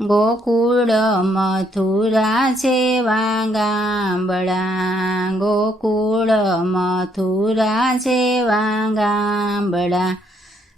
ગોકુળ મથુરા છે વાંગાંબડા ગોકુળ મથુરા છે વાંગાંબડા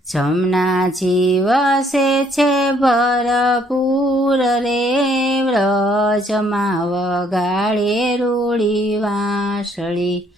જમના જીવસે છે ભરપૂર રે વ્રજમાં વગાડે રૂડી વાસળી.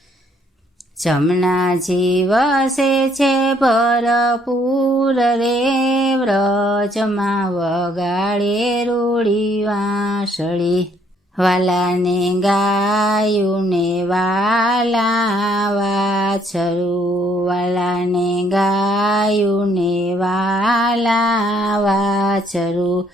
જમનાજી વસે છે ભરપૂર રે વ્રજમાં વગાડે રૂડી વાસળી. વાલાને ગાયું ને વાલા વાછરું. વાલાને ગાયું ને વાલા વાછરું.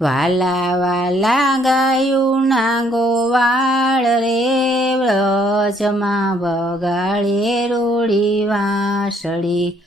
વાલા વાલા ગાયું ના ગોવાળ રે વ્રજમાં બગાડે રૂડી વાસળી.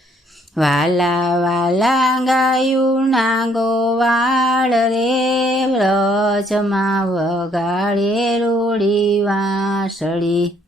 વાલા વાલા ગાયું ના ગોવાળ રે વ્રજમાં વગાડે રૂડી વાસળી.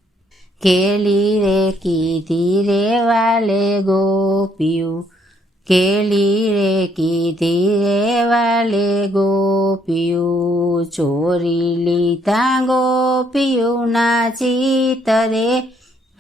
કેલી રે કીધી રે વાલે ગોપિયું કેલી રે કીધી રે વાલે ગોપિયું ચોરી લીધા ગોપિયું ના ચિતરે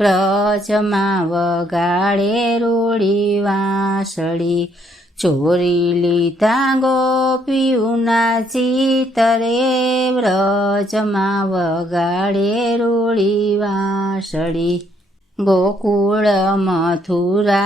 વ્રજમાં વગાડે રૂડી વાસળી ચોરી લીધા ગોપિયુના ચિતરે વ્રજમાં વગાડે રૂડી વાસળી गोकुळ मथुरा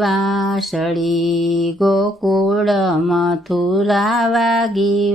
वासळी गोकुळ मथुरा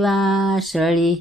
वासळी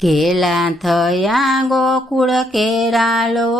केला थया गोकुळ केरालो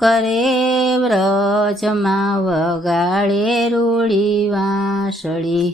करे व्रजमा वगाळे रुळी वासळी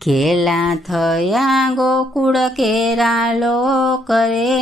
ખેલા થયા ગોકુળ કેરાલો કરે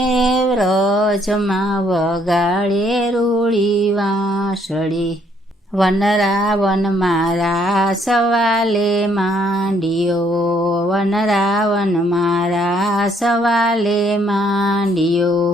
વ્રજમાં વગાડે રૂડી વાસળી વનરાવન મારા સવાલે માંડિયો વનરાવન મારા સવાલે માંડિયો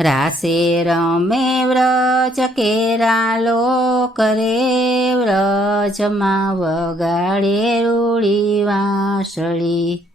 રાસે રમે વ્રજ કેરાલો કરે વ્રજમાં વગાડે રૂડી વાસળી.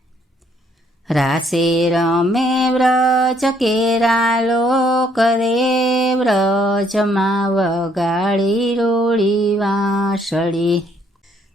રાસે રમે વ્રજ કેરાલો કરે વ્રજમાં વગાડી રૂડી વાસળી.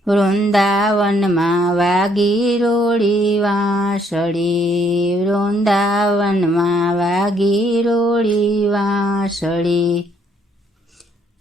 વૃંદાવનમાં વાગી રોડી વાંસળી વૃંદાવનમાં વાગી રોડી વાંસળી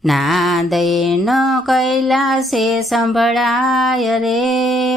નાદયનો કૈલાસે સંભળાય રે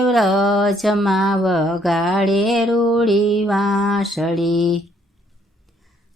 વ્રજમાં વગાડે રૂડી વાસળી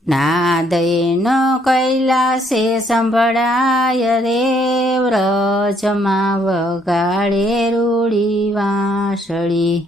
નાદયનો કૈલાસે સંભળાય રે વ્રજમાં વગાડે રૂડી વાસળી.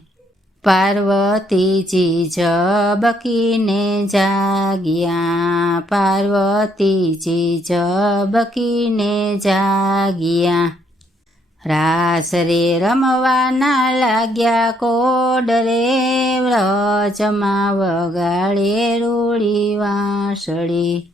પાર્વતીજી જબકીને જાગ્યા. પાર્વતીજી જબકીને જાગ્યા. રાસ રે રમવાના લાગ્યા કોડ રે વ્રચમાં વગાડે રૂડી વાંસળી.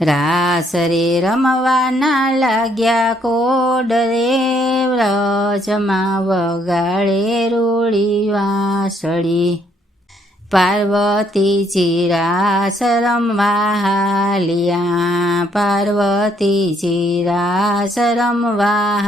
રાસ રે રમવાના લાગ્યા કોડ રે વ્રચમાં વગાડે રૂડી વાસળી. પાર્વતીજી રાસ વાહાલિયા. હાલિયા પાર્વતીજી રાસ રમવા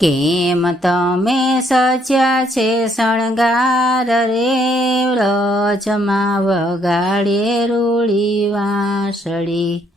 કેમ તમે સચ્યા છે શણગાર રે? વ્રજમાં વગાડે રૂડી વાસળી.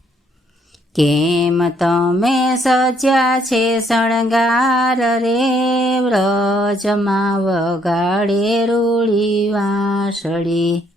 કેમ તમે સજ્યા છે શણગાર રે? વ્રજમાં વગાડે રૂડી વાસળી.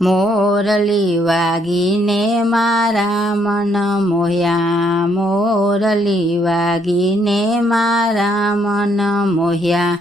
મોરલી વાગીને મારા મન મોહ્યા. મોરલી વાગીને મારા મન મોહ્યા.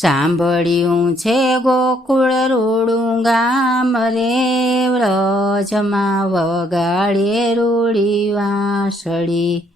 સાંભળ્યું છે ગોકુળ રૂડું ગામ રે, વ્રજમાં વગાડે રૂડી વાસળી.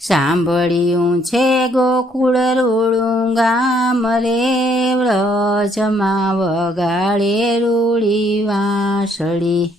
સાંભળ્યું છે ગોકુળ રૂડું ગામ રે, વ્રજમાં વગાડે રૂડી વાસળી.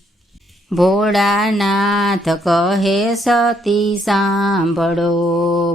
ભોળાનાથ કહે સતી સાંભળો.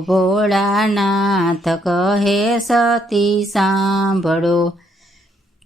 ભોળાનાથ કહે સતી સાંભળો.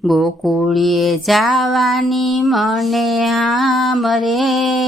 ગોકુળીએ જાવાની મને આમરે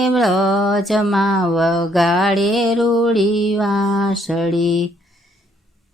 વ્રજમાં વગાડે રૂડી વાંસળી.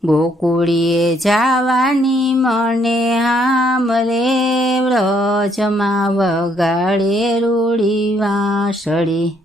ગોકુળીએ જાવાની મને આમરે વ્રજમાં વગાડે રૂડી વાંસળી.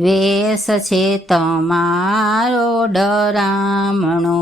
વેશ છે તમારો ડરામણો,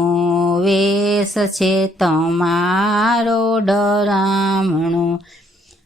વેશ છે તમારો ડરામણો.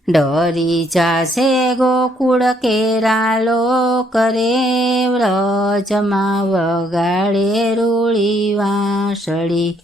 ડરી જાશે ગોકુળ કેરાલો કરે, વ્રજમાં વગાડે રૂળી વાંસળી.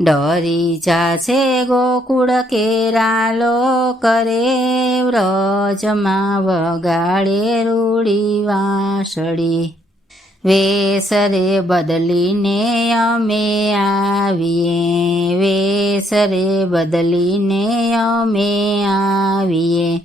ડરી જાશે ગોકુળ કેરાલો કરે, વ્રજમાં વગાડે રૂળી વાંસળી. વેસરે બદલીને અમે આવીએ. વેસરે બદલીને અમે આવીએ.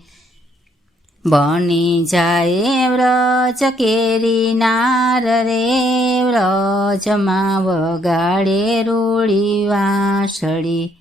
બની જાય વ્રજ કેરી નાર રે. વ્રજમાં વગાડે રૂળી વાંસળી.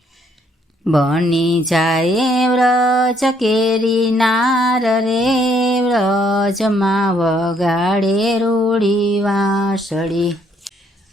બની જાય વ્રજ કેરી નાર રે વ્રજમાં વગાડે રૂડી વાંસળી.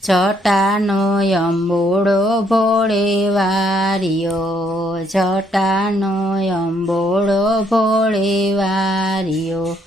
જટાનો અંબોડો ભોળે વારિયો જટાનો અંબોડો ભોળે વારિયો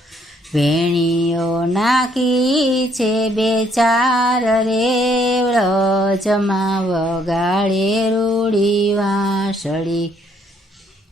વેણીઓ નાખી છે બે ચાર રે વ્રજમાં વગાડે રૂડી વાંસળી.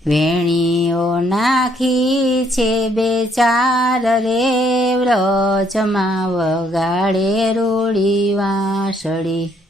વેણીઓ નાખી છે બે ચાર રે વ્રજમાં વગાડે રૂડી વાંસળી.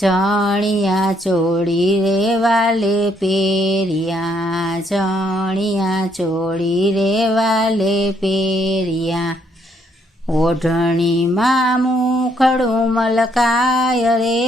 ચણિયા ચોળી રે વાલે પેરિયા, ચણિયા ચોળી રે વાલે પેરિયા ઓઢણીમાં મુખડું મલકાય રે,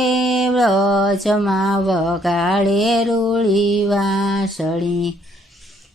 વ્રજમાં વગાડે રૂળી વાંસળી.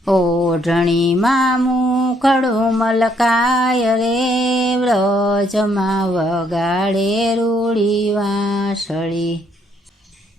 ઓઢણીમાં મુખડું મલકાય રે, વ્રજમાં વગાડે રૂળી વાંસળી.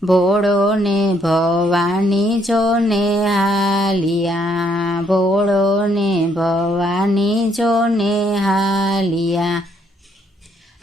ભોળો ને ભવાની જોને હાલિયા ભોળો ને ભવાની જોને હાલિયા.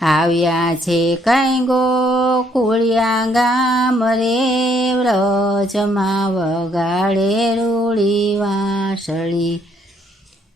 આવ્યા છે કઈ ગોકુળિયા ગામ રે, વ્રજમાં વગાડે રૂડી વાસળી.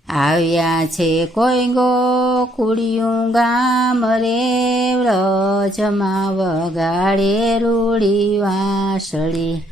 આવ્યા છે કોઈ ગોકુળિયું ગામ રે, વ્રજમાં વગાડે રૂડી વાંસળી.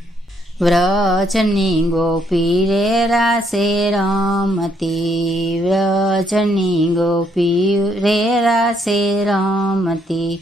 વ્રજની ગોપી રે રાસે રમતી. વ્રજની ગોપી રે રાસે રમતી.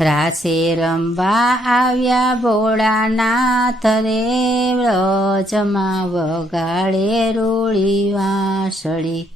રાસે રમવા આવ્યા ભોળાનાથ રે વ્રજમાં વગાડે રૂળી વાંસળી.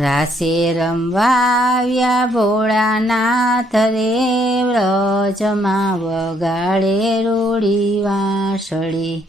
રાસે રમવા આવ્યા ભોળાનાથ રે, વ્રજમાં વગાડે રૂડી વાંસળી.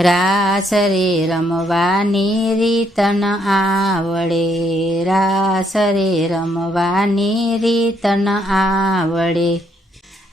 રાસ રે રમવાની રીતન આવડે રાસ રે રમવાની રીતન આવડે.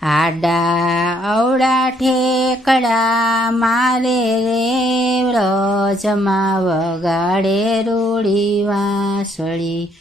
આડા અવડા ઠેકડા મારે રે વ્રજમાં વગાડે રૂડી વાંસળી.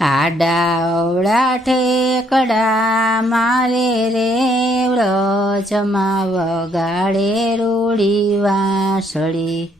આડા અવડા ઠેકડા મારે રે વ્રજમાં વગાડે રૂડી વાંસળી.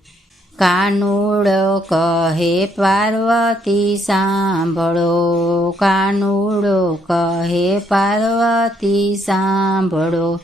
કાનુડો કહે પાર્વતી, સાંભળો. કાનુડ કહે પાર્વતી, સાંભળો.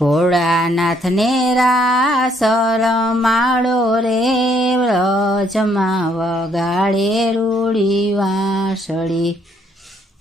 ભોળાનાથને રાસર માળો રે, વ્રજમાં વગાડે રૂડી વાંસળી.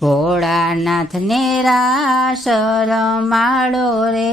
ભોળાનાથને રાસ રમાડો રે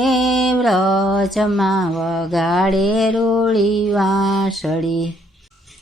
વ્રજમાં વગાડે રૂળી વાંસળી.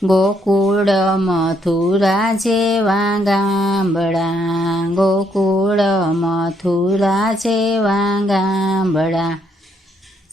ગોકુળ મથુરા જેવા ગામડા, ગોકુળ મથુરા જેવા ગામડા.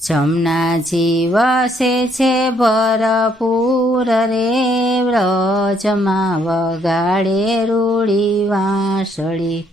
જમનાજી વસે છે ભરપૂર રે, વ્રજમાં વગાડે રૂડી વાંસળી.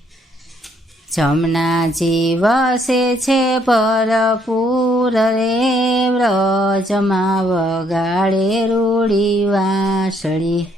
જમનાજી વસે છે ભરપૂર રે, વ્રજમાં વગાડે રૂડી વાંસળી.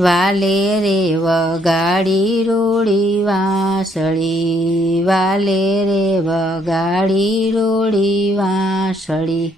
વાલે રે વગાડી રોડી વાસળી. વાલે રે વગાડી રોડી વાસળી.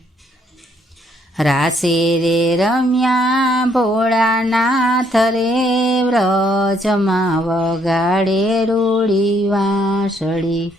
રાસે રે રમ્યા ભોળાનાથ રે વ્રજમાં વગાડે રોડી વાંસળી.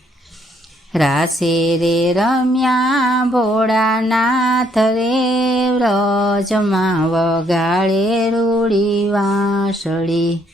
રાસે રે રમ્યા ભોળાનાથ રે વ્રજમાં વગાડે રૂડી વાંસળી.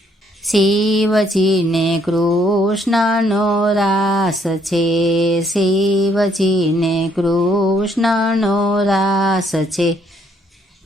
શિવજીને કૃષ્ણનો રાસ છે, શિવજીને કૃષ્ણનો રાસ છે.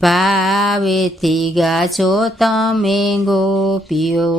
ભાવેથી ગાજો તમે ગોપીઓ,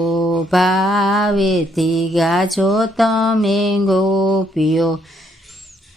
ભાવેથી ગાજો તમે ગોપીઓ.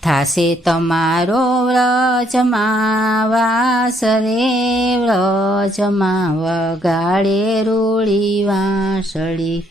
થાશે તમારો વ્રજમાં વાસ રે વ્રજમાં વગાડે રૂળી વાંસળી.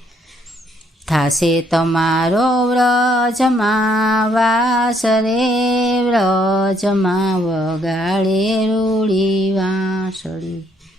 થાશે તમારો વ્રજમાં વાસ રે વ્રજમાં વગાડે રૂડી વાંસળી.